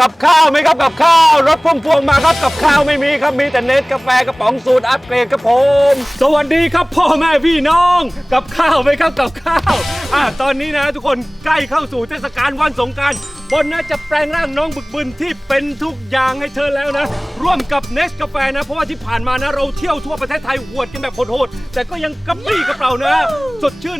กับข้าวไหมครับกับข้าวรถพุ่มพวงมาครับกับข้าวไม่มีครับมีแต่เนสกาแฟกระป๋องสูตรอัปเกรดครับผมสวัสดีครับพ่อแม่พี่น้อง กับข้าวไหมครับกับข้าวอะตอนนี้นะทุกคนใกล้เข้าสู่เทศกาลวันสงกราร บนน่าจะแปลงร่างน้องบึกบึนที่เป็นทุกอย่างให้เธอแล้วนะ ร่วมกับเนสกาแฟนะ เพราะว่าที่ผ่านมานะ เราเที่ยวทั่วประเทศไทยหวดกันแบบโหดๆแต่ก็ยังกระปรี้กระเปร่านะ สดชื่น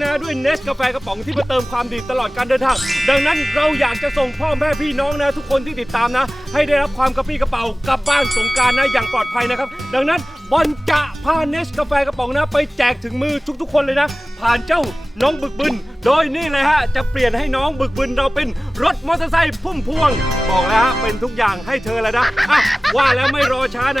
นะด้วยเนสกาแฟกระป๋องที่มาเติมความดีตลอดการเดินทาง ดังนั้นเราอยากจะส่งพ่อแม่พี่น้องนะ ทุกคนที่ติดตามนะ ให้ได้รับความกระปรี้กระเป๋ากลับบ้านสงการนะอย่างปลอดภัยนะครับ ดังนั้น บอลจะพาเนสกาแฟกระป๋องนะ ไปแจกถึงมือทุกๆ คนเลยนะ ผ่านเจ้าน้องบึกบึน โดยนี่เลยฮะ จะเปลี่ยนให้น้องบึกบึนเราเป็นรถมอเตอร์ไซค์พุ่มพวง บอกแล้วฮะ เป็นทุกอย่างให้เธอแล้วนะอะว่าแล้วไม่รอช้าน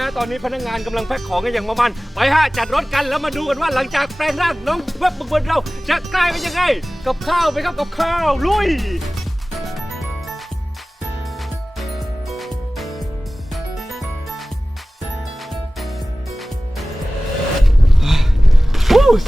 ะ ตอนนี้พนักงานกำลังแพ็คของกันอย่างประมาณไปฮะ จัดรถกันแล้วมาดูกันว่าหลังจากแปลงร่างน้องเว็บบึกบึนเราจะกลายเป็นยังไง กับข้าวไปครับกับข้าวลุย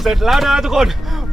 เสร็จแล้วนะทุกคน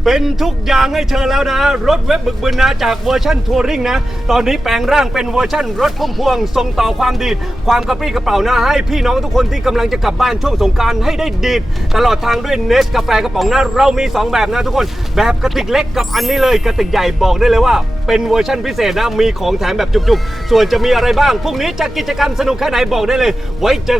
เป็นทุกอย่างให้เธอแล้วนะ รถเว็บบึกบึนนะจากเวอร์ชั่นทัวริงนะ ตอนนี้แปลงร่างเป็นเวอร์ชั่นรถพุ่มพวงส่งต่อความดีด ความกระปรี้กระเป๋านะให้พี่น้องทุกคนที่กำลังจะกลับบ้านช่วงสงกรารให้ได้ดีด ตลอดทางด้วยเนสกาแฟกระป๋องนะเรามี 2 แบบนะทุกคน แบบกระติกเล็กกับอันนี้เลยกระติกใหญ่บอกได้เลยว่า เป็นเวอร์ชั่นพิเศษนะมีของแถมแบบจุกๆ ส่วนจะมีอะไรบ้างพรุ่งนี้จะกิจกรรมสนุกแค่ไหนบอกได้เลย ไว้เจอ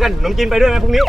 กันขนมกินไปด้วยไหมพรุ่งนี้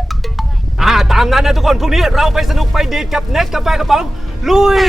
อ่าตามนั้นนะทุกคนพรุ่งนี้เราไปสนุกไปดีดกับเนสกาแฟกระป๋องลุย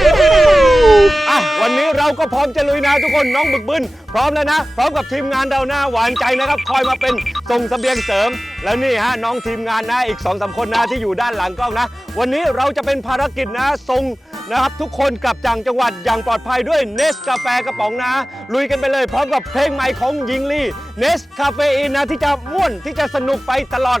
อะวันนี้เราก็พร้อมจะลุยนะทุกคนน้องบึกบึนพร้อมแล้วนะ พร้อมกับทีมงานเราหน้าหวานใจนะครับ คอยมาเป็นส่งเสบียงเสริม แล้วนี่ฮะน้องทีมงานนะอีก2อสคนนะที่อยู่ด้านหลังกล้องนะ วันนี้เราจะเป็นภารกิจนะส่งนะครับ ทุกคนกลับจังจังหวัดอย่างปลอดภัยด้วยเนสกาแฟกระป๋องนะ ลุยกันไปเลยพร้อมกับเพลงใหม่ของยิงลี่เนสคาเฟอีนนะที่จะม่วนที่จะสนุกไปตลอด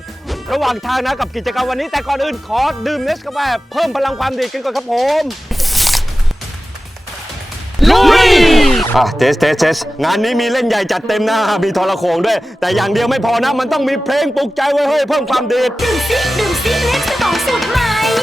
ระหว่างทางนะกับกิจกรรมวันนี้แต่ก่อนอื่นขอดื่มเนสกาแฟเพิ่มพลังความดีกันก่อนครับผมลุยอะเทสเทสเทสงานนี้มีเล่นใหญ่จัดเต็มนะมีทรโขงด้วย แต่อย่างเดียวไม่พอนะ มันต้องมีเพลงปลุกใจไว้เฮ้ยเพิ่มความดีดดื่มซิดื่มซิเล็กสมองสูตรใหม่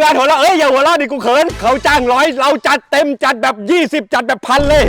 งานหัวเราะเอ้ยอย่าหัวเราะดิกูเขิน เขาจ้างร้อยเราจัดเต็มจัดแบบ 20 จัดแบบพันเลย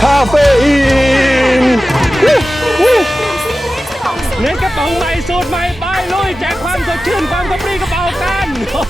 คาเฟอีน เน้นกระป๋องใหม่สูตรใหม่ไปลุยแจกความสดชื่นความกระปรี้กระเป๋ากันโอ้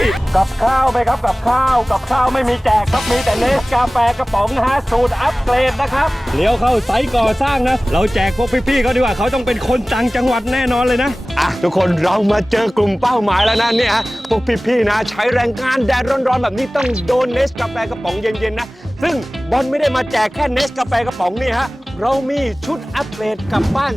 ยกับข้าวไหมครับกับข้าวกับข้าวไม่มีแจกครับมีแต่เนสกาแฟกระป๋องนะฮะสูตรอัปเกรดนะครับ เลี้ยวเข้าไซต์ก่อสร้างนะ เราแจกพวกพี่ๆเขาดีกว่าเขาต้องเป็นคนต่างจังหวัดแน่นอนเลยนะ อะทุกคนเรามาเจอกลุ่มเป้าหมายแล้วนะเนี่ยฮะพวกพี่ๆนะ ใช้แรงงานแดดร้อนๆแบบนี้ต้องโดนเนสกาแฟกระป๋องเย็นๆนะ ซึ่งบอลไม่ได้มาแจกแค่เนสกาแฟกระป๋องนี่ฮะ เรามีชุดอัปเกรดกลับบ้าน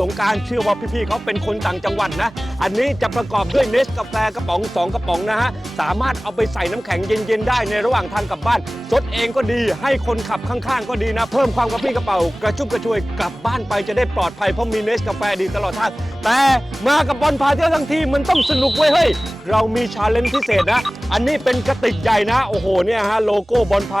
สงการเชื่อว่าพี่ๆเขาเป็นคนต่างจังหวัดนะ อันนี้จะประกอบด้วยเนสกาแฟกระป๋อง 2 กระป๋องนะฮะ สามารถเอาไปใส่น้ำแข็งเย็นๆได้ในระหว่างทางกลับบ้านซดเองก็ดีให้คนขับข้างๆ ก็ดีนะ เพิ่มความกระปี้กระเป๋ากระชุ่มกระชวยกลับบ้านไปจะได้ปลอดภัยเพราะมีเนสกาแฟดีตลอดทางแต่มากับบอลพาเที่ยวทั้งทีมันต้องสนุกเว้ยเฮ้ยเรามีชาเลนจ์พิเศษนะ อันนี้เป็นกระติกใหญ่นะ โอ้โหเนี่ยฮะโลโก้บอลพา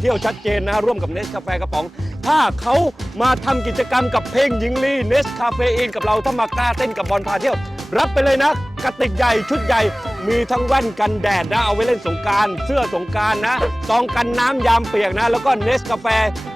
เที่ยวชัดเจนนะร่วมกับเนสกาแฟกระป๋อง ถ้าเขามาทำกิจกรรมกับเพลงหญิงลีเนสคาเฟอีนกับเราถ้ามากล้าเต้นกับบอลพาเที่ยว รับไปเลยนะกระติกใหญ่ชุดใหญ่ มีทั้งแว่นกันแดดนะ เอาไว้เล่นสงการ เสื้อสงการนะซองกันน้ำยามเปียกนะ แล้วก็เนสกาแฟ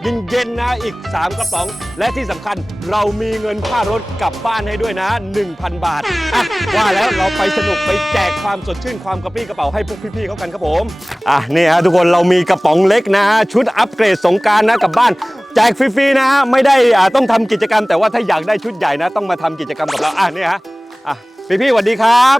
เย็นๆนะอีก 3 กระป๋อง และที่สำคัญเรามีเงินค่ารถกลับบ้านให้ด้วยนะ 1,000 บาทอะว่าแล้วเราไปสนุกไปแจกความสดชื่นความกระปรี้กระเป๋าให้พวกพี่ๆเขากันครับผมอะนี่ฮะทุกคนเรามีกระป๋องเล็กนะ ชุดอัปเกรดสงการนะกลับบ้าน แจกฟรีๆนะฮะไม่ได้อ่าต้องทำกิจกรรม แต่ว่าถ้าอยากได้ชุดใหญ่นะ ต้องมาทำกิจกรรมกับเราอะนี่ฮะอะพี่ๆสวัสดีครับ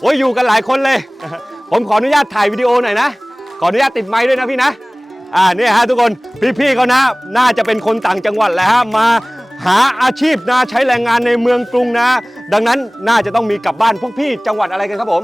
โอ้ยอยู่กันหลายคนเลย ผมขออนุญาตถ่ายวิดีโอหน่อยนะ ขออนุญาตติดไมค์ด้วยนะพี่นะ อ่าเนี่ยฮะทุกคนพี่ๆเขานะน่าจะเป็นคนต่างจังหวัดแหละฮะมาหาอาชีพนะใช้แรงงานในเมืองกรุงนะ ดังนั้นน่าจะต้องมีกลับบ้านพวกพี่จังหวัดอะไรกันครับผม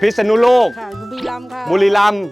พิษณุโลก ค่ะบุรีรัมย์ค่ะบุรีรัมย์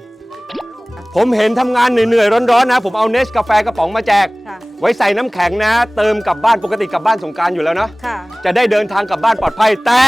ผมเห็นทำงานเหนื่อยๆร้อนๆนะ ผมเอาเนสกาแฟกระป๋องมาแจก ค่ะ ไว้ใส่น้ำแข็งนะ เติมกลับบ้านปกติกลับบ้านสงกรารอยู่แล้วนะ ค่ะ จะได้เดินทางกลับบ้านปลอดภัย แต่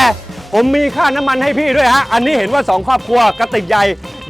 ผมมีค่าน้ำมันให้พี่ด้วยฮะ อันนี้เห็นว่า 2 ครอบครัวกระติกใหญ่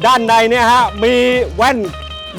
ด้านในเนี่ยฮะ มีแว่น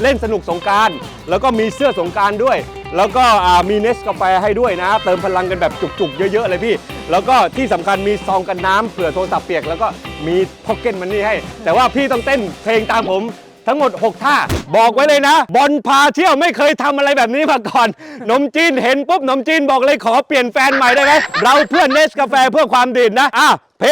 เล่นสนุกสงกราร แล้วก็มีเสื้อสงกรารด้วย แล้วก็อ่ามีเนสกาแฟให้ด้วยนะ เติมพลังกันแบบจุกๆ เยอะๆเลยพี่ แล้วก็ที่สำคัญมีซองกันน้ำเผื่อโทรศัพท์เปียก แล้วก็มีพ็อกเก็ตมันนี่ให้ แต่ว่าพี่ต้องเต้นเพลงตามผม ทั้งหมด 6 ท่า บอกไว้เลยนะ บอลพาเที่ยวไม่เคยทำอะไรแบบนี้มาก่อนนมจีนเห็นปุ๊บนมจีนบอกเลยขอเปลี่ยนแฟนใหม่ได้ไหมเราเพื่อนเนสกาแฟเพื่อความดื่มนะอะเพล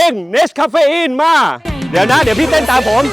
งเนสคาเฟอีนมา เดี๋ยวนะ เดี๋ยวพี่เต้นตามผม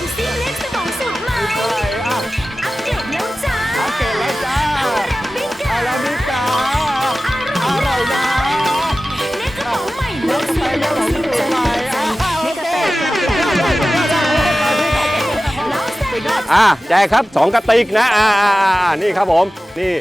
อ่าแจกครับ2กระติกนะอ่าอ่าอ่านี่ครับผมนี่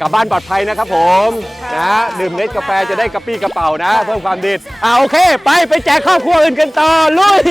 กลับบ้านปลอดภัยนะครับผมนะดื่มเนสกาแฟจะได้กระปี้กระเป๋านะ เพิ่มความดีอ่าโอเค ไปไปแจกครอบครัวอื่นกันต่อลุย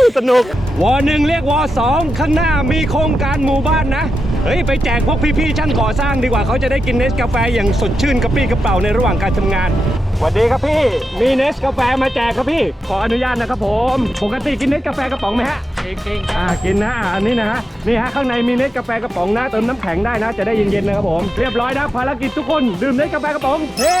สนุกวอหนึ่งเรียกวอสองข้างหน้ามีโครงการหมู่บ้านนะ เฮ้ย ไปแจกพวกพี่ๆช่างก่อสร้างดีกว่าเขาจะได้กินเนสกาแฟอย่างสดชื่นกระปี้กระเป๋าในระหว่างการทำงานสวัสดีครับพี่ มีเนสกาแฟมาแจกครับพี่ ขออนุญาตนะครับผม ปกติกินเนสกาแฟกระป๋องไหมฮะเก่งอ่ากินนะอ่าอันนี้นะฮะนี่ฮะข้างในมีเนสกาแฟกระป๋องนะเติมน้ำแข็งได้นะจะได้เย็นๆนะครับผมเรียบร้อยนะภารกิจทุกคนดื่มเนสกาแฟกระป๋องเฮ้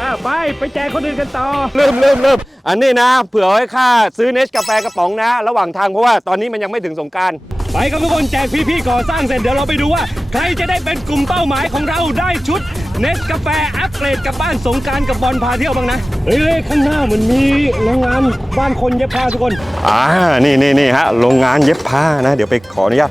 อ่าไปไปแจกคนอื่นกันต่อเริ่มเริ่มเริ่มอันนี้นะ เผื่อไว้ค่าซื้อเนสกาแฟกระป๋องนะ ระหว่างทางเพราะว่าตอนนี้มันยังไม่ถึงสงกราร ไปครับทุกคนแจกพี่ๆก่อสร้างเสร็จเดี๋ยวเราไปดูว่า ใครจะได้เป็นกลุ่มเป้าหมายของเราได้ชุดเนสกาแฟอัปเกรดกับบ้านสงการกับบอลพาเที่ยวบ้างนะเฮ้ยข้างหน้าเหมือนมีโรงงานบ้านคนเย็บผ้าทุกคนอ่านี่นี่นี่ฮะโรงงานเย็บผ้านะ เดี๋ยวไปขออนุญาต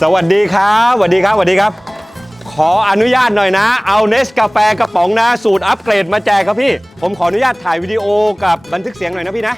สวัสดีครับสวัสดีครับสวัสดีครับ ขออนุญาตหน่อยนะ เอาเนสกาแฟกระป๋องนะสูตรอัปเกรดมาแจกครับพี่ ผมขออนุญาตถ่ายวิดีโอกับบันทึกเสียงหน่อยนะพี่นะ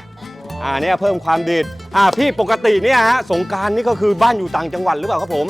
อ่าเนี่ยเพิ่มความดีดอ่าพี่ปกติเนี่ยฮะสงกรารนี่ก็คือบ้านอยู่ต่างจังหวัดหรือเปล่าครับผม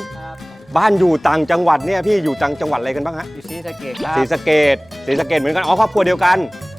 บ้านอยู่ต่างจังหวัดเนี่ยพี่อยู่ต่างจังหวัดอะไรกันบ้างฮะอยู่ศรีสะเกดครับศรีสะเกดศรีสะเกดเหมือนกันอ๋อครอบครัวเดียวกัน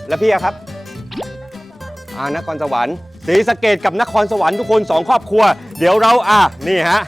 แล้วพี่อะครับอ่านครสวรรค์ศรีสะเกดกับนครสวรรค์ทุกคนสองครอบครัว เดี๋ยวเราอะนี่ฮะ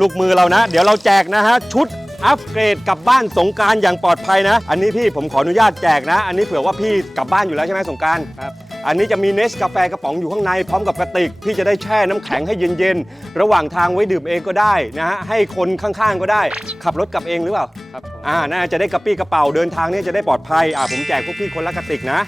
ลูกมือเรานะ เดี๋ยวเราแจกนะฮะชุดอัปเกรดกลับบ้านสงกรารอย่างปลอดภัยนะ อันนี้พี่ผมขออนุญาตแจกนะ อันนี้เผื่อว่าพี่กลับบ้านอยู่แล้วใช่ไหมสงกราร ครับ อันนี้จะมีเนสกาแฟกระป๋องอยู่ข้างในพร้อมกับกระติกพี่จะได้แช่น้ำแข็งให้เย็นๆ ระหว่างทางไว้ดื่มเองก็ได้นะฮะให้คนข้างๆก็ได้ ขับรถกลับเองหรือเปล่าครับผมอ่าน่าจะได้กระปี้กระเป๋าเดินทางเนี่ยจะได้ปลอดภัยอ่าผมแจกพวกพี่คนละกระติกนะ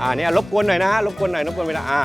อ่าเนี่ยรบกวนหน่อยนะฮะรบกวนหน่อยรบกวนเวลาอ่า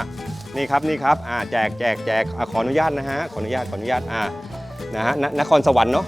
นี่ครับนี่ครับอ่าแจกแจกแจกอ่าขออนุญาตนะฮะขออนุญาตขออนุญาตอ่านะฮะนนครสวรรค์เนาะ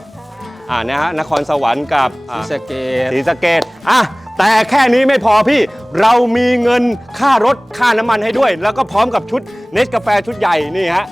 อ่านะฮะนครสวรรค์กับศรีอ่าสะเกดศรีสะเกดอะแต่แค่นี้ไม่พอพี่ เรามีเงินค่ารถค่าน้ำมันให้ด้วย แล้วก็พร้อมกับชุดเนสกาแฟชุดใหญ่นี่ฮะ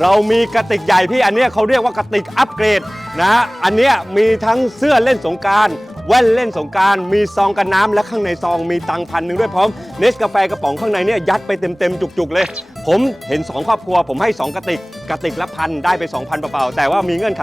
เรามีกระติกใหญ่พี่อันเนี้ยเขาเรียกว่ากระติกอัปเกรดนะฮะอันเนี้ยมีทั้งเสื้อเล่นสงกรารแว่นเล่นสงกรารมีซองกันน้ำและข้างในซองมีตังค์พันหนึ่งด้วยพร้อมเนสกาแฟกระป๋องข้างในเนี่ยยัดไปเต็มๆ จุกๆเลย ผมเห็น 2 ครอบครัว ผมให้ 2 กระติกกระติกละพันได้ไป 2,000เปล่าๆแต่ว่ามีเงื่อนไข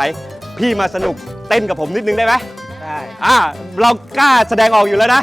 พี่มาสนุกเต้นกับผมนิดนึงได้ไหมได้อ่าเรากล้าแสดงออกอยู่แล้วนะ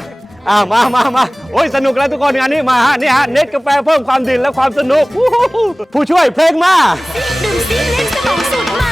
อ่ามามามาโอ้ยสนุกแล้วทุกคนงานนี้มาฮะนี่ฮะเน็ตกาแฟเพิ่มความดิ่นและความสนุกวู้ฮู้ผู้ช่วยเพลงมา ดื่มซิเล็กสมองสุดใหม่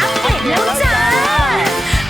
อัปเกรดแล้วจ้า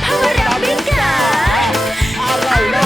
พาวราบิก้าอร่อยนะ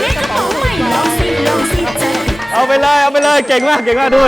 เล็กกระป๋องใหม่ลองสิลองสิจะเอาไปเลยเอาไปเลยเก่งมากเก่งมากดู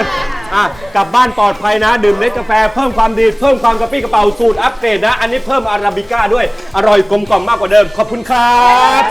อะกลับบ้านปลอดภัยนะ ดื่มเน็ตกาแฟเพิ่มความดี เพิ่มความกระปรี้กระเป๋าสูตรอัปเกรดนะ อันนี้เพิ่มอาราบิก้าด้วย อร่อยกลมกล่อมมากกว่าเดิม ขอบคุณครับ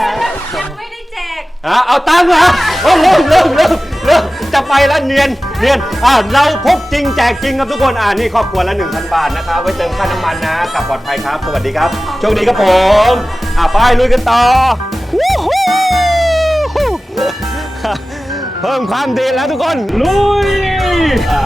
ยังไม่ได้แจกอะเอาตังค์เหรอโอ้เริ่มเริ่มเริ่มเริ่มจะไปแล้วเนียนเนียนอะเราพกจริงแจกจริงครับทุกคนอ่านี่ครอบครัวละ1,000 บาทนะครับไว้เติมค่าน้ำมันนะกลับปลอดภัยครับ สวัสดีครับโชคดีครับผมอะไปลุยกันต่อวู้ฮู้ เพิ่มความดีแล้วทุกคน ลุยอ่า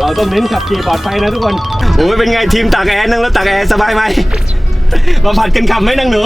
เราต้องเน้นขับขี่ปลอดภัยนะทุกคนโอ้ยเป็นไงทีมตากแอร์นั่งรถตากแอร์สบายไหม มาผัดกันขับไหมนางหนู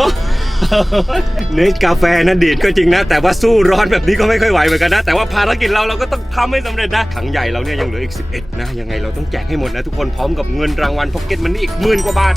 เนสกาแฟนะดีดก็จริงนะ แต่ว่าสู้ร้อนแบบนี้ก็ไม่ค่อยไหวเหมือนกันนะ แต่ว่าภารกิจเราเราก็ต้องทำให้สำเร็จนะถังใหญ่เราเนี่ยยังเหลืออีก 11 นะ ยังไงเราต้องแจกให้หมดนะทุกคนพร้อมกับเงินรางวัลพ็อกเก็ตมันนี่อีกหมื่นกว่าบาท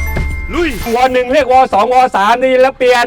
ลุยวอหนึ่งเรียกวอสองวอสามนี่แล้วเปลี่ยน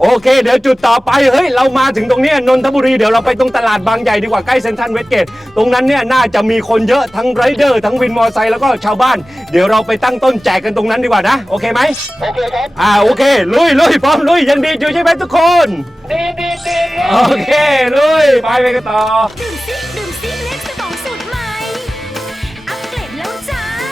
โอเค เดี๋ยวจุดต่อไปเฮ้ยเรามาถึงตรงเนี้ยนนทบุรีเดี๋ยวเราไปตรงตลาดบางใหญ่ดีกว่าใกล้เซ็นทรัลเวสเกตตรงนั้นเนี่ยน่าจะมีคนเยอะทั้งไรเดอร์ทั้งวินมอเตอร์ไซค์แล้วก็ชาวบ้าน เดี๋ยวเราไปตั้งต้นแจกกันตรงนั้นดีกว่านะ โอเคไหมโอเคครับ อ่าโอเค ลุยลุยพร้อมลุยยังดีอยู่ใช่ไหมทุกคน ดีดีดีโอเคลุยไปไปกันต่อ ดื่มซิดื่มซิเล็กส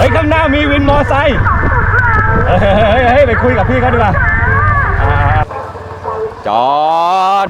เฮ้ยข้างหน้ามีวินมอไซค์เฮ้ยไปคุยกับพี่เขาดีกว่าจอด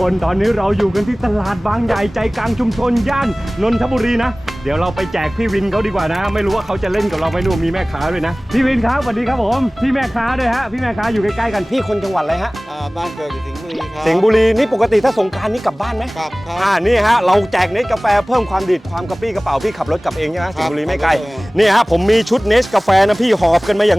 คนตอนนี้เราอยู่กันที่ตลาดบางใหญ่ใจกลางชุมชนย่านนนทบุรีนะ เดี๋ยวเราไปแจกพี่วินเขาดีกว่านะ ไม่รู้ว่าเขาจะเล่นกับเราไหมนู่นมีแม่ค้าด้วยนะ พี่วินครับสวัสดีครับผมพี่แม่ค้าด้วยฮะพี่แม่ค้าอยู่ใกล้ๆกันพี่คนจังหวัดอะไรฮะอ่าบ้านเกิดอยู่สิงห์บุรีครับสิงห์บุรีนี่ปกติถ้าสงกรารนี่กลับบ้านไหมครับครับ อ่านี่ฮะเราแจกเนสกาแฟเพิ่มความดิดความกระปรี้กระเป๋าพี่ขับรถกลับเองใช่ไหมสิงห์บุรีไม่ไกล ครับ นี่ฮะผมมีชุดเนสกาแฟนะพี่หอบกันมาอย่า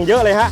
งเยอะเลยฮะ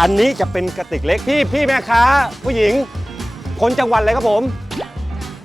อันนี้จะเป็นกระติกเล็กพี่พี่แม่ค้าผู้หญิง คนจังหวัดอะไรครับผม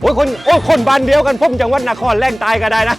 โอ้ยคนโอ้ยคนบ้านเดียวกันผมจังหวัดนครแล่งตายก็ได้นะ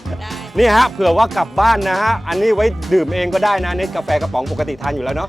นี่ฮะเผื่อว่ากลับบ้านนะฮะอันนี้ไว้ดื่มเองก็ได้นะเนสกาแฟกระป๋องปกติทานอยู่แล้วเนาะ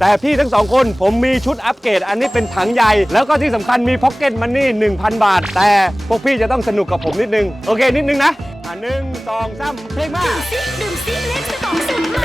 แต่พี่ทั้งสองคนผมมีชุดอัปเกรด อันนี้เป็นถังใหญ่ แล้วก็ที่สำคัญมีพ็อกเก็ตมันนี่1,000 บาท แต่พวกพี่จะต้องสนุกกับผมนิดนึง โอเคนิดนึงนะอะหนึ่งสองสามเพลงมาซิดื่มซิเล็กสมองสุดใหม่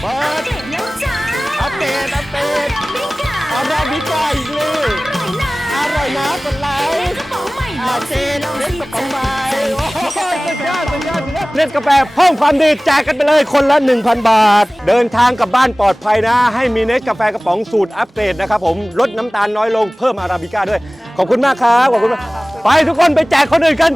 เปิอัปดเกรดแล้วจ้าอัปเกรดอัปเกรดอาราบิก้าอาราบิก้าอีกเลย อร่อยนะ อร่อยนะเป็นไรเล็กกระเป๋าใหม่อาเจนลองเล่นสิกระป๋องใหม่โอ้โหสุดยอดสุดยอดสุดยอดเล่นกาแฟเพิ่มความดีแจกกันไปเลยคนละ 1,000 บาท เดินทางกลับบ้านปลอดภัยนะ ให้มีเนสกาแฟกระป๋องสูตรอัปเกรดนะครับผมลดน้ำตาลน้อยลงเพิ่มอาราบิก้าด้วย ขอบคุณมากครับขอบคุณมากไปทุกคนไปแจกคนอื่นกัน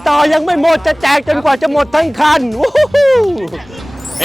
ต่อยังไม่หมดจะแจกจนกว่าจะหมดทั้งคันวู้ฮู้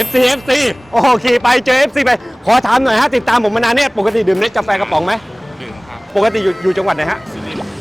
FC FC โอ้โหขี่ไปเจอ FC ไป ขอถามหน่อยฮะติดตามผมมานานเนี่ยปกติดื่มเนสกาแฟกระป๋องไหมดื่มครับปกติอยู่อยู่จังหวัดไหนฮะ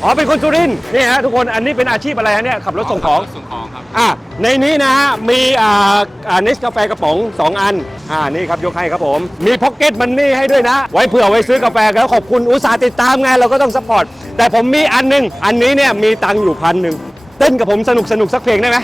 อ๋อเป็นคนสุรินทร์นี่ฮะทุกคนอันนี้เป็นอาชีพอะไรฮะเนี่ยขับรถส่งของ ส่งของครับ อะในนี้นะฮะมีอ่าอ่าเนสกาแฟกระป๋อง 2 อัน อ่านี่ครับยกให้ครับผม มีพ็อกเก็ตมันนี่ให้ด้วยนะ ไว้เผื่อไว้ซื้อกาแฟแล้วขอบคุณอุตสาห์ติดตามไงเราก็ต้องสปอร์ต แต่ผมมีอันหนึง อันนี้เนี่ยมีตังค์อยู่พันหนึ่งเต้นกับผมสนุกสนุกสักเพลงได้ไหม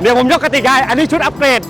เดี๋ยวผมยกกติกาอันนี้ชุดอัปเกรด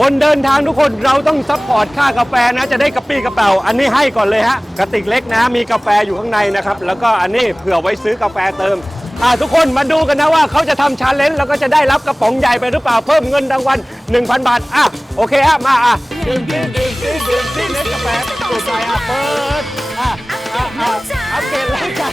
คนเดินทางทุกคนเราต้องซัพพอร์ตค่ากาแฟนะ จะได้กระปี้กระเป๋า อันนี้ให้ก่อนเลยฮะกระติกเล็กนะ มีกาแฟอยู่ข้างในนะครับ แล้วก็อันนี้เผื่อไว้ซื้อกาแฟเติมอ่าทุกคนมาดูกันนะว่าเขาจะทำชาเลนจ์แล้วก็จะได้รับกระป๋องใหญ่ไปหรือเปล่าเพิ่มเงินรางวัล1,000 บาทอะโอเคฮะมาอะดื่มดื่มดื่มดื่มดื่มดื่มเนสกาแฟสูตรใหม่อะเปิดอะอะอะอัปเกรดแล้วจ้า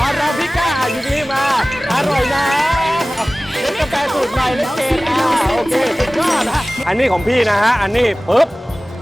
อาราบิก้าอยู่นี่มาอร่อยนะเล่นกาแฟสูตรใหม่เล่นเกมอ่าโอเค อันนี้ของพี่นะฮะ อันนี้ปึ๊บ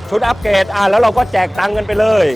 ชุดอัปเกรดอะแล้วเราก็แจกตังค์กันไปเลย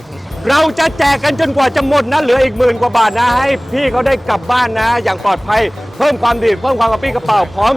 เราจะแจกกันจนกว่าจะหมดนะเหลืออีกหมื่นกว่าบาทนะ ให้พี่เขาได้กลับบ้านนะ อย่างปลอดภัย เพิ่มความดีเพิ่มความกระปี้กระเป๋าพร้อม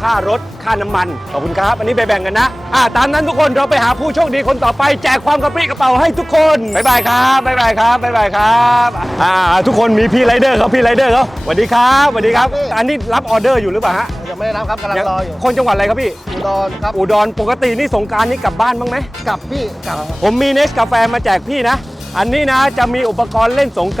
ค่ารถ ค่าน้ำมัน ขอบคุณครับ อันนี้ไปแบ่งกันนะอ่าตามนั้นทุกคนเราไปหาผู้โชคดีคนต่อไป แจกความกระปรี้กระเป๋าให้ทุกคนบ๊ายบายครับบ๊ายบายครับบ๊ายบายครับอ่าทุกคนมีพี่ไรเดอร์เขาพี่ไรเดอร์เขาสวัสดีครับสวัสดีครับ อันนี้รับออเดอร์อยู่หรือเปล่าฮะยังไม่ได้รับครับกำลังรออยู่คนจังหวัดอะไรครับพี่ อุดรครับอุดรปกตินี่สงกรารนี่กลับบ้านบ้างไหม กลับพี่กลับ ผมมีเนสกาแฟมาแจกพี่นะ อันนี้นะจะมีอุปกรณ์เล่นสงก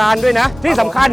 รารด้วยนะ ที่สำคัญ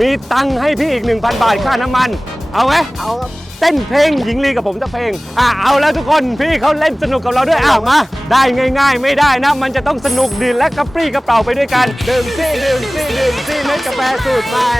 มีตังค์ให้พี่อีก 1,000 บาทค่าน้ำมัน เอาไหมเอาครับ เต้นเพลงหญิงลีกับผมสักเพลงอะเอาแล้วทุกคนพี่เขาเล่นสนุกกับเราด้วยอ้าวมาได้ง่าย ๆ ไม่ได้นะ มันจะต้องสนุกดีและกระปรี้กระเป๋าไปด้วยกันดื่มซี่ดื่มซี่ดื่มซี่เนสกาแฟสูตรใหม่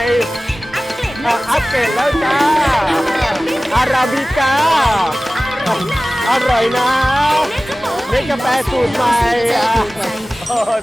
อัปเกรดแล้วอะจ้าอัปเกรดแล้วจ้าอาราบิก้าอร่อยนะเนสกาแฟสูตรใหม่อะโอ้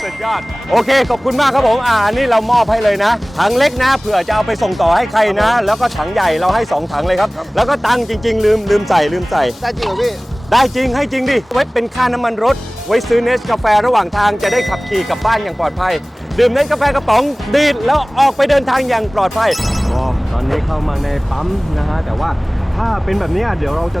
สุดยอด โอเค ขอบคุณมากครับผม อ่าอันนี้เรามอบให้เลยนะ ถังเล็กนะเผื่อจะเอาไปส่งต่อให้ใครนะ แล้วก็ถังใหญ่เราให้ 2 ถังเลยครับ แล้วก็ตังค์จริง ๆ ลืมลืมใส่ลืมใส่ ได้จริงเหรอพี่ ได้จริงให้จริงดิ ไว้เป็นค่าน้ำมันรถ ไว้ซื้อเนสกาแฟระหว่างทางจะได้ขับขี่กลับบ้านอย่างปลอดภัย ดื่มเนสกาแฟกระป๋องดีดแล้วออกไปเดินทางอย่างปลอดภัย ก็ตอนนี้เข้ามาในปั๊มนะฮะแต่ว่าถ้าเป็นแบบนี้เดี๋ยวเราจะ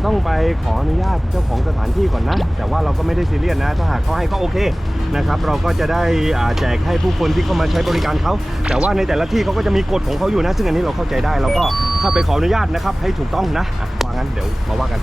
ต้องไปขออนุญาตเจ้าของสถานที่ก่อนนะ แต่ว่าเราก็ไม่ได้ซีเรียสนะ ถ้าหากเขาให้ก็โอเคนะครับเราก็จะได้อ่าแจกให้ผู้คนที่เข้ามาใช้บริการเขาแต่ว่าในแต่ละที่เขาก็จะมีกฎของเขาอยู่นะ ซึ่งอันนี้เราเข้าใจได้เราก็ถ้าไปขออนุญาตนะครับให้ถูกต้องนะอะว่างั้นเดี๋ยวมาว่ากัน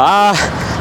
อ่า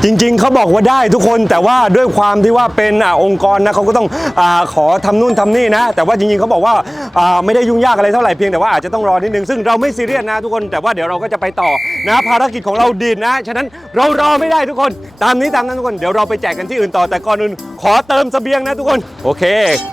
จริงๆเขาบอกว่าได้ทุกคนแต่ว่าด้วยความที่ว่าเป็นอาองค์กรนะเขาก็ต้องอาขอทำนู่นทำนี่นะ แต่ว่าจริงๆเขาบอกว่าอ่าไม่ได้ยุ่งยากอะไรเท่าไหร่เพียงแต่ว่าอาจจะต้องรอนิดนึงซึ่งเราไม่ซีเรียสนะทุกคนแต่ว่าเดี๋ยวเราก็จะไปต่อนะภารกิจของเราดีนะ ฉะนั้นเรารอไม่ได้ทุกคน ตามนี้ตามนั้นทุกคนเดี๋ยวเราไปแจกกันที่อื่นต่อแต่ก่อนอื่นขอเติมเสบียงนะทุกคนโอเค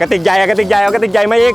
กระติกใหญ่อะกระติกใหญ่เอากระติกใหญ่มาอีก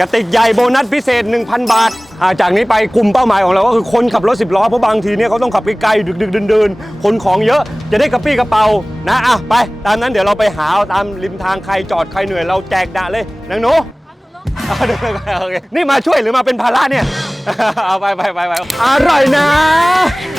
กระติกใหญ่โบนัสพิเศษ 1,000 บาทอ่า จากนี้ไปกลุ่มเป้าหมายของเราก็คือคนขับรถ10ล้อเพราะบางทีเนี่ยเขาต้องขับไกลๆดึกๆเดินๆคนของเยอะจะได้กระปี้กระเป๋านะอะไป ตามนั้นเดี๋ยวเราไปหาเอาตามริมทางใครจอดใครเหนื่อยเราแจกดะเลยนางหนูอะเดี๋ยวโอเคนี่มาช่วยหรือมาเป็นภาระเนี่ยเอาไปไปไปไปอร่อยนะ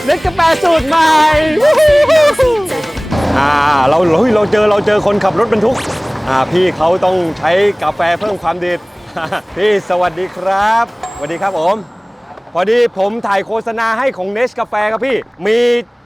เล็กกาแฟสูตรใหม่วู้ฮู้อ่อ่าเราเราเราเจอเราเจอคนขับรถบรรทุกอ่าพี่เขาต้องใช้กาแฟเพิ่มความเด็ดพี่สวัสดีครับ สวัสดีครับผม พอดีผมถ่ายโฆษณาให้ของเนสกาแฟครับพี่ มี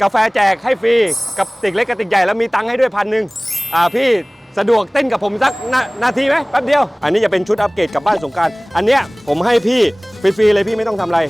กาแฟแจกให้ฟรีกับติกเล็กกับติกใหญ่แล้วมีตังค์ให้ด้วยพันหนึ่งอ่าพี่สะดวกเต้นกับผมสักนานาทีไหมแป๊บเดียว อันนี้จะเป็นชุดอัปเกรดกลับบ้านสงกรารอันเนี้ยผมให้พี่ฟรีๆเลยพี่ไม่ต้องทำอะไร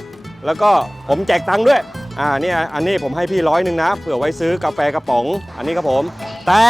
แล้วก็ผมแจกตังค์ด้วยอ่าเนี่ยอันนี้ผมให้พี่ร้อยหนึ่งนะเผื่อไว้ซื้อกาแฟกระป๋อง อันนี้ครับผม แต่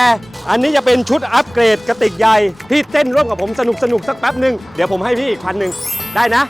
อันนี้จะเป็นชุดอัปเกรดกระติกใหญ่พี่เต้นร่วมกับผมสนุกสนุกๆสักแป๊บหนึ่งเดี๋ยวผมให้พี่อีกพันหนึ่งได้นะ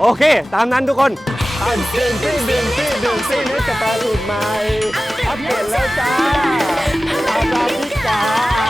โอเค ตามนั้นทุกคนดื่มซี่ดื่มซี่ดื่มซี่นี่กาแฟสูตรใหม่อัปเกรดแล้วจ้าอาบาพิกาอา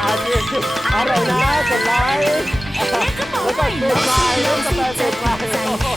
อร่อยนะกดไลค์เล็กกระเป๋าแล้วก็ม่สูตรใหม่แล้วกาแฟสูตรใหม่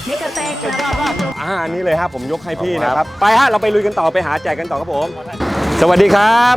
ในกาแฟกระป๋องอ่าอันนี้เลยครับผมยกให้พี่นะครับ ไปฮะเราไปลุยกันต่อไปหาแจกกันต่อครับผม สวัสดีครับ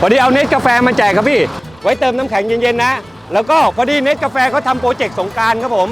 พอดีเอาเนสกาแฟมาแจกครับพี่ ไว้เติมน้ำแข็งเย็นๆนะ แล้วก็พอดีเนสกาแฟเขาทำโปรเจกต์สงการครับผม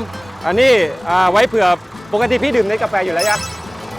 อันนี้ไว้เผื่อปกติพี่ดื่มเนสกาแฟอยู่แล้วยัง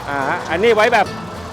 อ่าฮะอันนี้ไว้แบบ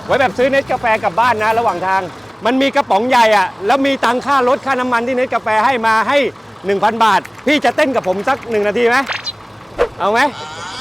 ไว้แบบซื้อเนสกาแฟกลับบ้านนะ ระหว่างทาง มันมีกระป๋องใหญ่อะแล้วมีตังค่ารถค่าน้ำมันที่เนสกาแฟให้มาให้ 1,000 บาท พี่จะเต้นกับผมสักหนึ่งนาทีไหมเอาไหม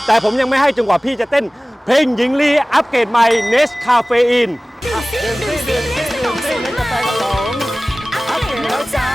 แต่ผมยังไม่ให้จนกว่าพี่จะเต้น เพลงหญิงลีอัปเกรดใหม่เนสคาเฟอีนดื่มสิดื่มสิเล็กกระป๋องสูตรใหม่อัปเกรดแล้วจ้า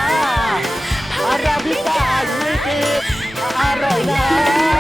อาราบิก้าลิกีอร่อยนะ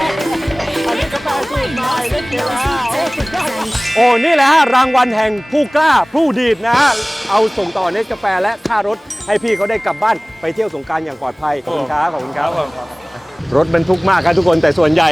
โอ้โอ้นี่แหละฮะรางวัลแห่งผู้กล้าผู้ดีดนะฮะเอาส่งต่อเนสกาแฟและค่ารถให้พี่เขาได้กลับบ้านไปเที่ยวสงกรารอย่างปลอดภัยขอบคุณครับขอบคุณครับรถบรรทุกมากครับทุกคนแต่ส่วนใหญ่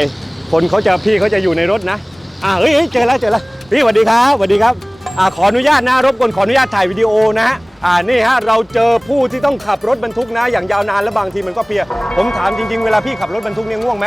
คนเขาจะพี่เขาจะอยู่ในรถนะอ่าเฮ้ยเฮ้ยเจอแล้วเจอแล้วพี่สวัสดีครับสวัสดีครับอ่าขออนุญาตนะรบกวนขออนุญาตถ่ายวิดีโอนะฮะอ่านี่ฮะเราเจอผู้ที่ต้องขับรถบรรทุกนะ อย่างยาวนานและบางทีมันก็เพลีย ผมถามจริง ๆ เวลาพี่ขับรถบรรทุกเนี่ยง่วงไหม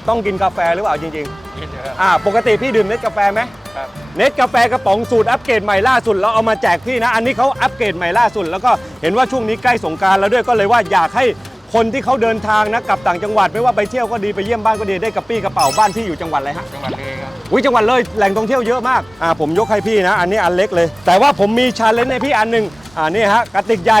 ต้องกินกาแฟหรือเปล่าจริงๆอ่าปกติพี่ดื่มเนสกาแฟไหมครับ เนสกาแฟกระป๋องสูตรอัปเกรดใหม่ล่าสุดเราเอามาแจกพี่นะ อันนี้เขาอัปเกรดใหม่ล่าสุด แล้วก็เห็นว่าช่วงนี้ใกล้สงกรารแล้วด้วยก็เลยว่าอยากให้คนที่เขาเดินทางนะกลับต่างจังหวัดไม่ว่าไปเที่ยวก็ดีไปเยี่ยมบ้านก็ดีได้กระปี้กระเป๋าบ้านพี่อยู่จังหวัดอะไรฮะ จังหวัดเลยครับอุ้ยจังหวัดเลยแหล่งท่องเที่ยวเยอะมากอ่าผมยกให้พี่นะ อันนี้อันเล็กเลย แต่ว่าผมมีชาเลนจ์ให้พี่อันหนึ่งอ่านี่ฮะกระติกใหญ่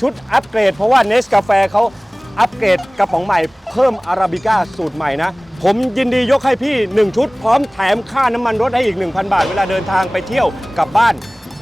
ชุดอัปเกรด เพราะว่าเนสกาแฟเขา อัปเกรดกระป๋องใหม่เพิ่มอาราบิก้าสูตรใหม่นะ ผมยินดียกให้พี่ 1 ชุด พร้อมแถมค่าน้ำมันรถให้อีก 1,000 บาท เวลาเดินทางไปเที่ยวกลับบ้าน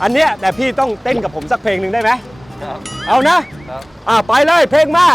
อันเนี้ยแต่พี่ต้องเต้นกับผมสักเพลงหนึ่งได้ไหมครับเอานะครับอ่าไปเลยเพลงมา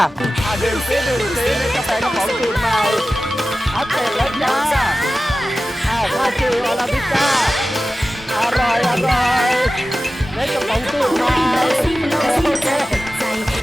อ่าดื่มซีดื่มซีในกาแฟกระป๋องสูตรใหม่อัปเกรดแล้วจ้าอ้าวข้าวจืออาราบิก้าอร่อยอร่อยเล็กกับของสูตรมา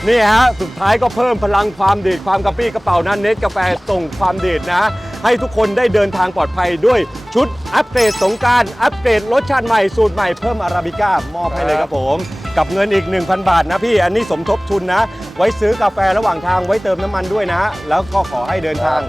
นี่ฮะ สุดท้ายก็เพิ่มพลังความดีดความกระปี้กระเป๋านั้นเนตกาแฟส่งความดีดนะ ให้ทุกคนได้เดินทางปลอดภัยด้วยชุดอัปเกรดสงการอัปเกรดรสชาติใหม่สูตรใหม่เพิ่มอาราบิก้ามอบให้เลยครับผม กับเงินอีก 1,000 บาทนะพี่ อันนี้สมทบทุนนะ ไว้ซื้อกาแฟระหว่างทางไว้เติมน้ำมันด้วยนะ แล้วก็ขอให้เดินทาง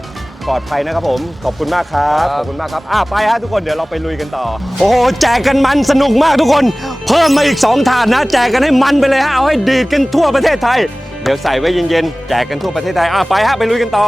ปลอดภัยนะครับผม ขอบคุณมากครับครับ ขอบคุณมากครับอะไปฮะทุกคนเดี๋ยวเราไปลุยกันต่อ โอ้โหแจกกันมันสนุกมากทุกคน เพิ่มมาอีก 2 ถาดนะ แจกกันให้มันไปเลยฮะเอาให้ดีดกันทั่วประเทศไทย เดี๋ยวใส่ไว้เย็นๆแจกกันทั่วประเทศไทยอะไปฮะไปลุยกันต่อ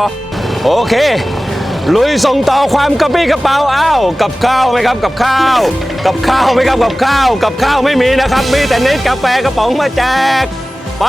โอเค ลุยส่งต่อความกระปี้กระเป๋าอ้าวกับข้าวไหมครับกับข้าว กับข้าวไหมครับกับข้าว กับข้าวไม่มีนะครับมีแต่เน็ตกาแฟกระป๋องมาแจก ไป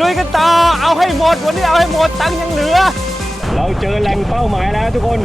ลุยกันต่อเอาให้หมดวันนี้เอาให้หมดตังค์ยังเหลือ เราเจอแหล่งเป้าหมายแล้วทุกคน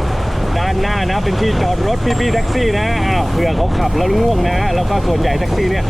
ด้านหน้านะเป็นที่จอดรถพี่ๆแท็กซี่นะอ้าวเผื่อเขาขับแล้วง่วงนะ แล้วก็ส่วนใหญ่แท็กซี่เนี่ย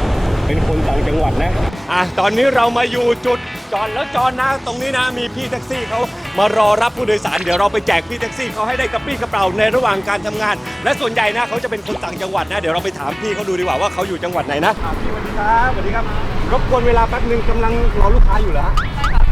เป็นคนต่างจังหวัดนะอะตอนนี้เรามาอยู่จุดจอดแล้วจอดนะตรงนี้นะมีพี่แท็กซี่เขามารอรับผู้โดยสารเดี๋ยวเราไปแจกพี่แท็กซี่เขาให้ได้กระปี้กระเป๋าในระหว่างการทำงาน และส่วนใหญ่นะเขาจะเป็นคนต่างจังหวัดนะเดี๋ยวเราไปถามพี่เขาดูดีกว่าว่าเขาอยู่จังหวัดไหนนะพี่สวัสดีครับสวัสดีครับรบกวนเวลาแป๊บหนึงกำลังรอลูกค้าอยู่เหรอฮะอะ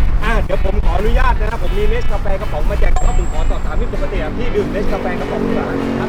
เดี๋ยวผมขออนุญาตนะครับ ผมมีเนสกาแฟกระป๋องมาแจกแต่ว่าผมขอสอบถามพี่ปกติอะพี่ดื่มเนสกาแฟกระป๋องหรือเปล่าครับ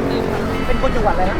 เป็นคนจังหวัดอะไรฮะ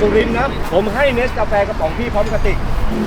สุรินทร์นะผมให้เนสกาแฟกระป๋องพี่พร้อมกระติก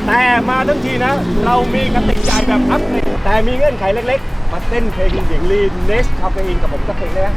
แต่มาทั้งทีนะ เรามีกระติกใหญ่แบบอัพเกรดแต่มีเงื่อนไขเล็กๆ มาเต้นเพลงหญิงลีเนสคาเฟอีนกับผมสักเพลงได้ไหม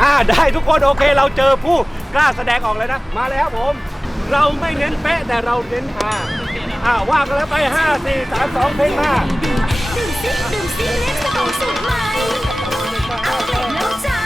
อ่าได้ทุกคนโอเคเราเจอผู้กล้าแสดงออกเลยนะ มาเลยครับผม เราไม่เน้นเป๊ะแต่เราเน้นฮาอ่าว่ากันแล้วไปห้าสี่สามสองเพลงมา ดื่มสิดื่มสิเล็กกระป๋องสูตรใหม่อัปเกรดแล้วจ้า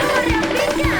พาราบิก้า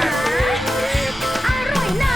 อร่อยนะ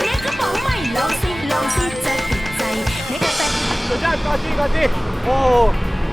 เล็กกระป๋องใหม่ลองสิลองสิจะติดใจในกาแฟสุดยอดก่อนก่อนดิโอ้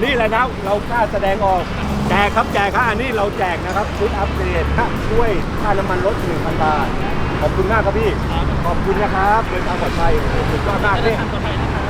นี่แหละนะเรากล้าแสดงออกแจกครับแจกครับอันนี้เราแจกนะครับชุดอัปเกรดค่าช่วยค่าน้ำมันรถ1,000บาทขอบคุณมากครับพี่ ขอบคุณนะครับเดินทางปลอดภัยโอ้โหสุดยอดมากพี่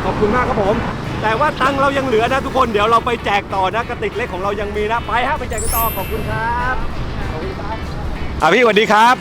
ขอบคุณมากครับผม แต่ว่าตังค์เรายังเหลือนะทุกคนเดี๋ยวเราไปแจกต่อนะกระติกเล็กของเรายังมีนะไปฮะไปแจกกันต่อขอบคุณครับขอบคุณครับอะพี่สวัสดีครับ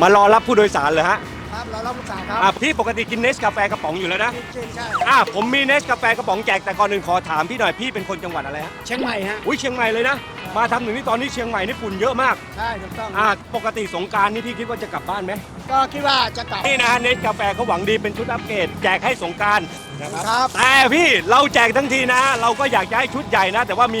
มารอรับผู้โดยสารเลยฮะครับเรารับลูกสาวครับอะพี่ปกติกินเนสกาแฟกระป๋องอยู่แล้วนะใช่ใช่อะผมมีเนสกาแฟกระป๋องแจกแต่ก่อนหนึ่งขอถามพี่หน่อยพี่เป็นคนจังหวัดอะไรฮะเชียงใหม่ฮะอุ้ยเชียงใหม่เลยนะ มาทำถึงนี่ตอนนี้เชียงใหม่นี่ฝุ่นเยอะมากใช่ถูกต้องอะปกติสงกรารนี่พี่คิดว่าจะกลับบ้านไหมก็คิดว่าจะกลับ นี่นะฮะเนสกาแฟเขาหวังดีเป็นชุดอัปเกรดแจกให้สงกรารนะครับครับ แต่พี่เราแจกทั้งทีนะ เราก็อยากจะให้ชุดใหญ่นะ แต่ว่ามี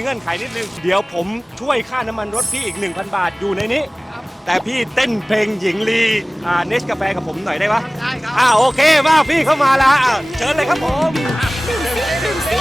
เงื่อนไขนิดนึง เดี๋ยวผมช่วยค่าน้ำมันรถพี่อีก 1,000 บาทอยู่ในนี้ แต่พี่เต้นเพลงหญิงลีอ่าเนสกาแฟกับผมหน่อยได้ปะได้ครับ อ่าโอเคมาพี่เข้ามาแล้วอะเชิญเลยครับผมดื่มซิ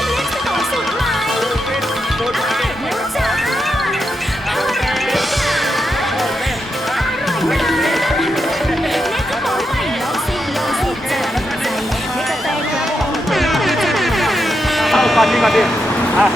ก่อนดีก่อนดีอะ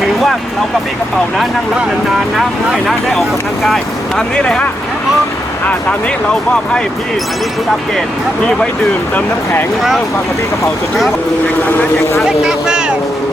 ถือว่าเรากระปี้กระเป๋านะนั่งรถนานๆนะเมื่อยนะได้ออกกำลังกาย ตามนี้เลยฮะอ่าตามนี้เรามอบให้พี่อันนี้ชุดอัปเกรดพี่ไว้ดื่มเติมน้ำแข็งเพิ่มความกระปี้กระเป๋าสดชื่นแจกตังค์นะแจกตังค์เล็กกาแฟ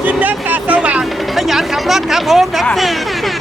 กินเล็กกาสว่างขยันขับรถครับผมแท็กซี่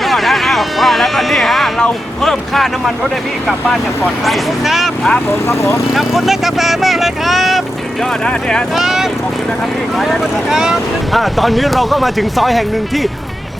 ก็นะอ้าวว่าแล้วก็นี่ฮะเราเพิ่มค่าน้ำมันรถให้พี่กลับบ้านอย่างปลอดภัยครับครับผมครับผมขอบคุณเล็กกาแฟมากเลยครับยอดนะเนี่ยฮะครับขอบคุณนะครับพี่ขายได้สวัสนะดีคครับรับอ่าตอนนี้เราก็มาถึงซอยแห่งหนึ่งที่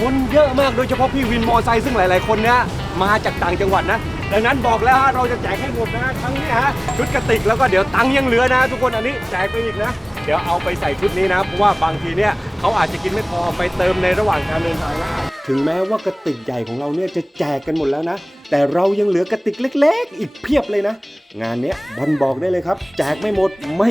คนเยอะมากโดยเฉพาะพี่วินมอไซค์ซึ่งหลาย ๆ คนเนี้ยมาจากต่างจังหวัดนะ ดังนั้นบอกแล้วฮะเราจะแจกให้หมดนะทั้งนี้ฮะชุดกระติกแล้วก็เดี๋ยวตังค์ยังเหลือนะ ทุกคนอันนี้แจกไปอีกนะ เดี๋ยวเอาไปใส่ชุดนี้นะเพราะว่าบางทีเนี่ยเขาอาจจะกินไม่พอไปเติมในระหว่างการเดินทางนะ ถึงแม้ว่ากระติกใหญ่ของเราเนี่ยจะแจกกันหมดแล้วนะ แต่เรายังเหลือกระติกเล็ก ๆ อีกเพียบเลยนะ งานเนี้ยบอลบอกได้เลยครับ แจกไม่หมดไม่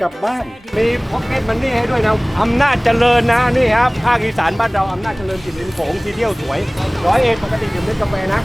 กลับบ้าน มีพ็อกเก็ตมันนี่ให้ด้วยนะอำนาจเจริญนะนี่ครับภาคอีสานบ้านเราอำนาจเจริญจิตรินโขงที่เที่ยวสวยร้อยเอ็ดปกติดื่มเนสกาแฟนะ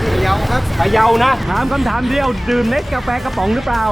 ที่พะเยาครับพะเยานะถามคำถามเดียวดื่มเนสกาแฟกระป๋องหรือเปล่า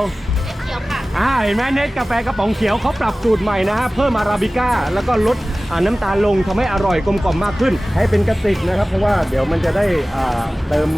อ่าเห็นไหมเนสกาแฟกระป๋องเขียวเขาปรับสูตรใหม่นะฮะเพิ่มอาราบิก้าแล้วก็ลดอ่าน้ำตาลลงทำให้อร่อยกลมกล่อมมากขึ้น ให้เป็นกระติกนะครับ เพราะว่าเดี๋ยวมันจะได้อ่าเติม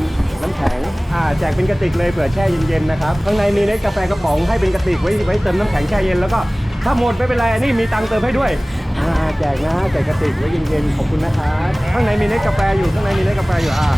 น้ำแข็งอ่าแจกเป็นกระติกเลยเผื่อแช่เย็นๆนะครับข้างในมีเนสกาแฟกระป๋องให้เป็นกระติกไว้ไว้เติมน้ำแข็งแช่เย็นแล้วก็ถ้าหมดไม่เป็นไรอันนี้มีตังค์เติมให้ด้วยอ่าแจกนะแจกกระติกไว้เย็นๆขอบคุณนะครับข้างในมีเนสกาแฟอยู่ข้างในมีเนสกาแฟอยู่อ่า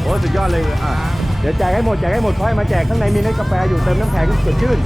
โอ้สุดยอดเลยอะเดี๋ยวแจกให้หมดแจกให้หมดค่อยมาแจกข้างในมีเนสกาแฟอยู่เติมน้ำแข็งสดชื่น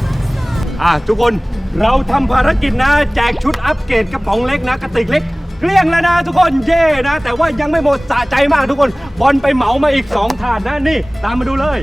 อะทุกคนเราทำภารกิจนะ แจกชุดอัปเกรดกระป๋องเล็กนะกระติกเล็กเกลี้ยงแล้วนะทุกคนเย่นะ แต่ว่ายังไม่หมดสะใจมากทุกคน บอลไปเหมามาอีก 2 ถาดนะนี่ ตามมาดูเลย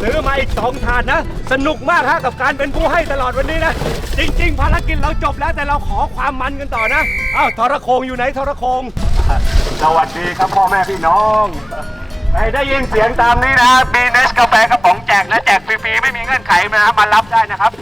ซื้อมาอีก 2 ถาดนะ สนุกมากฮะกับการเป็นผู้ให้ตลอดวันนี้นะ จริง ๆ ภารกิจเราจบแล้วแต่เราขอความมันกันต่อนะอ้าวทรโคงอยู่ไหนทรโคง สวัสดีครับพ่อแม่พี่น้องใครได้ยินเสียงตามนี้นะมีเนสกาแฟกระป๋องแจกนะแจกฟรีๆไม่มีเงื่อนไขนะครับมารับได้นะครับ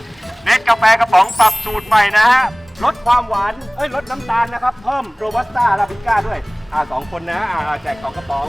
เนสกาแฟกระป๋องปรับสูตรใหม่นะฮะลดความหวาน เอ้ยลดน้ำตาลนะครับ เพิ่มโรบัสต้าลาบิก้าด้วย อ่าสองคนนะ อ่าแจกสองกระป๋อง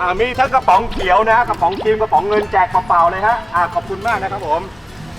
อ่ามีทั้งกระป๋องเขียวนะ กระป๋องครีมกระป๋องเงินแจกเปล่าๆเลยฮะ อ่าขอบคุณมากนะครับผม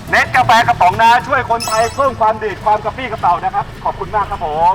เนสกาแฟกระป๋องนะ ช่วยคนไทยเพิ่มความดีดความกระปรี้กระเป๋านะครับ ขอบคุณมากครับผม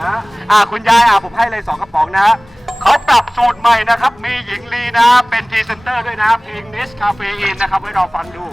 นะอ่าคุณยายอ่าผมให้เลยสองกระป๋องนะเขาปรับสูตรใหม่นะครับ มีหญิงลีนะ เป็นพรีเซนเตอร์ด้วยนะเพลงเนสคาเฟอีนนะครับไว้รอฟังดู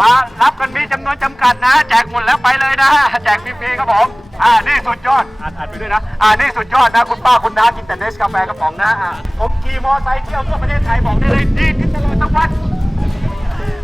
มารับกันมีจำนวนจำกัดนะ แจกหมดแล้วไปเลยนะ แจกฟรีๆครับผม อ่านี่สุดยอดอ่านอ่านไปด้วยนะ อ่านี่สุดยอดนะ คุณป้าคุณน้ากินแต่เนสกาแฟกระป๋องนะอ่าผมขี่มอไซค์เที่ยวทั่วประเทศไทยบอกได้เลยดีขึ้นตลอดทั้งวัน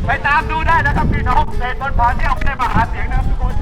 ไปตามดูได้นะครับพี่น้องเศษบนผาเที่ยวไม่ได้มาหาเสียงนะครับทุกคน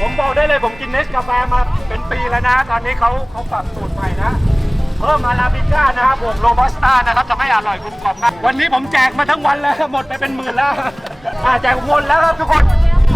ผมบอกได้เลยผมกินเนสกาแฟมาเป็นปีแล้วนะ ตอนนี้เขาเขาปรับสูตรใหม่นะ เพิ่มอาราบิก้านะครับบวกโรบัสต้านะครับจะไม่อร่อยกลมกล่อมมากวันนี้ผมแจกมาทั้งวันแล้วหมดไปเป็นหมื่นแล้วอาแจกหมดแล้วครับทุกคน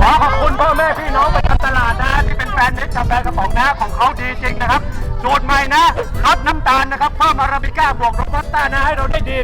ขอขอบคุณพ่อแม่พี่น้องประจำตลาดนะที่เป็นแฟนเนสกาแฟนกระป๋องนะของเขาดีจริงนะครับสูตรใหม่นะลดน้ำตาลนะครับเพิ่มอาราบิก้าบวกโรบัสต้านะให้เราได้ดี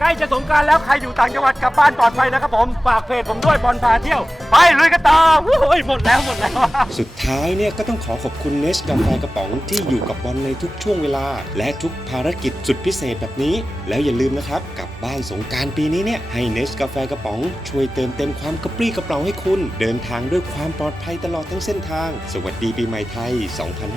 ใกล้จะสงกรารแล้วใครอยู่ต่างจังหวัดกลับบ้านปลอดภัยนะครับผมฝากเพจผมด้วยบอลพาเที่ยว ไปลุยกันต่อโอ้ยหมดแล้วหมดแล้ว สุดท้ายเนี่ยก็ต้องขอขอบคุณเนสกาแฟกระป๋องที่อยู่กับบอลในทุกช่วงเวลา และทุกภารกิจสุดพิเศษแบบนี้ แล้วอย่าลืมนะครับกลับบ้านสงกรารปีนี้เนี่ยให้เนสกาแฟกระป๋อง ช่วยเติมเต็มความกระปรี้กระเป๋าให้คุณ เดินทางด้วยความปลอดภัยตลอดทั้งเส้นทาง สวัสดีปีใหม่ไทย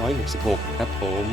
2566 ครับผม